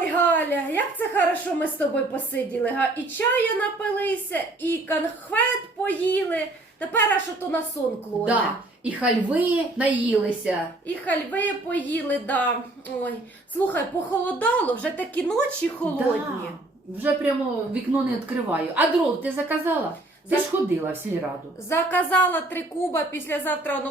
Ой, Галя, як це хорошо ми з тобою посиділи, га? І чаю напилися, і конхвет поїли. Тепер аж ото на сон клоне. Да. І хальви наїлися. І хальви поїли, да. Ой. Слухай, похолодало, вже такі ночі холодні. Да. Вже прямо вікно не відкриваю. А дров ти заказала? Ти ж ходила в сільраду. Заказала три куба, післязавтра воно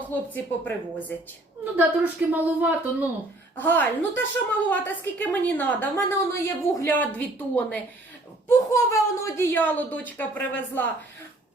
хлопці попривозять. Ну да, трошки маловато, ну. Галь, ну та що малувата, скільки мені треба? В мене воно є вугля дві тони. Пухове воно одіяло дочка привезла.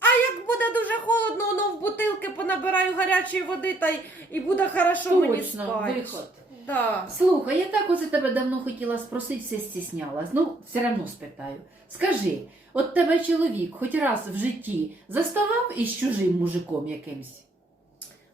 А як буде дуже холодно, воно в бутилки понабираю гарячої води та й і буде хорошо мені Точно, спати. виход. Да. Слухай, я так оце тебе давно хотіла спросити, все стіснялась. Ну, все одно спитаю. Скажи, от тебе чоловік хоч раз в житті заставав із чужим мужиком якимсь?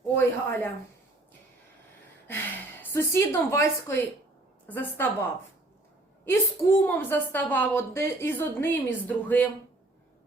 Ой, Галя. Сусідом Ваською заставав. І з кумом заставав, і з одним, і з другим.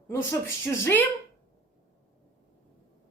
Ну, щоб з чужим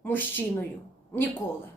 мужчиною ніколи.